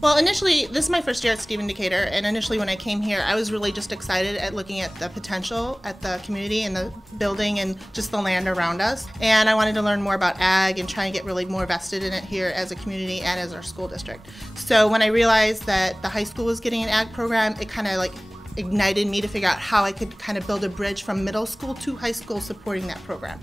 Well, initially, this is my first year at Stephen Decatur, and initially when I came here, I was really just excited at looking at the potential at the community and the building and just the land around us. And I wanted to learn more about ag and try and get really more vested in it here as a community and as our school district. So when I realized that the high school was getting an ag program, it kind of like ignited me to figure out how I could kind of build a bridge from middle school to high school supporting that program.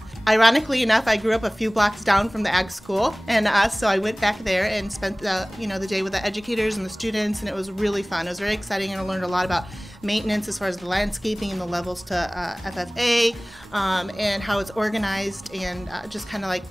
Ironically enough, I grew up a few blocks down from the ag school, and uh, so I went back there and spent the you know the day with the educators and the students, and it was really fun. It was very exciting, and I learned a lot about maintenance as far as the landscaping and the levels to uh, FFA um, and how it's organized, and uh, just kind of like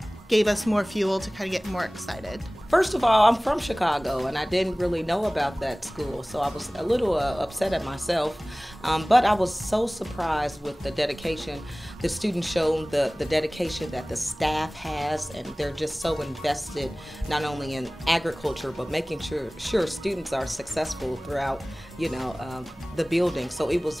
gave us more fuel to kind of get more excited. First of all, I'm from Chicago and I didn't really know about that school, so I was a little uh, upset at myself. Um, but I was so surprised with the dedication the students showed, the, the dedication that the staff has, and they're just so invested not only in agriculture but making sure sure students are successful throughout, you know, um, the building. So it was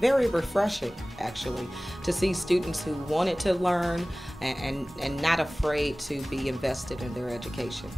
very refreshing actually to see students who wanted to learn and, and, and not afraid to be invested in their education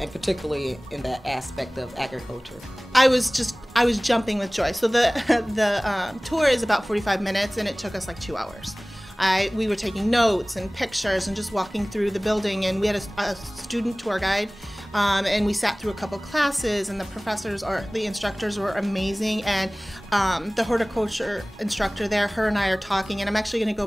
and particularly in that aspect of agriculture. I was just I was jumping with joy. So the the um, tour is about 45 minutes, and it took us like two hours. I we were taking notes and pictures and just walking through the building, and we had a, a student tour guide. Um, and we sat through a couple classes, and the professors or the instructors were amazing. And um, the horticulture instructor there, her and I are talking, and I'm actually going to go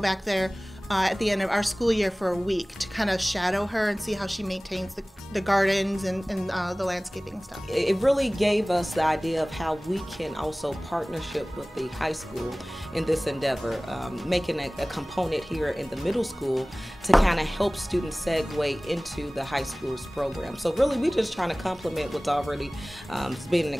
back there uh, at the end of our school year for a week to kind of shadow her and see how she maintains the, the gardens and, and uh, the landscaping stuff. It really gave us the idea of how we can also partnership with the high school in this endeavor, um, making a, a, component here in the middle school to kind of help students segue into the high school's program. So really we're just trying to complement what's already um, being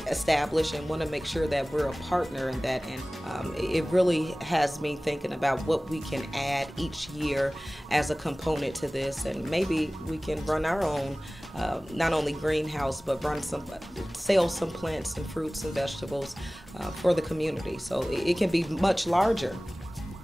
established and want to make sure that we're a partner in that and um, it really has me thinking about what we can add each year as a component to this, and maybe we can run our own, uh, not only greenhouse, but run some, sell some plants and fruits and vegetables uh, for the community. So it, it can be much larger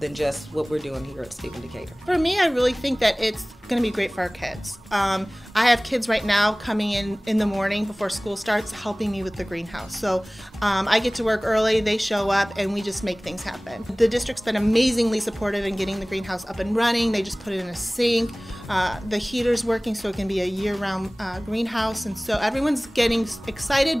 than just what we're doing here at Stephen Decatur. For me, I really think that it's going to be great for our kids. Um, I have kids right now coming in in the morning before school starts helping me with the greenhouse. So um, I get to work early, they show up, and we just make things happen. The district's been amazingly supportive in getting the greenhouse up and running. They just put it in a sink. Uh, the heater's working so it can be a year-round uh, greenhouse, and so everyone's getting excited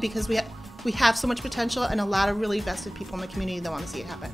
because we, ha we have so much potential and a lot of really vested people in the community that want to see it happen.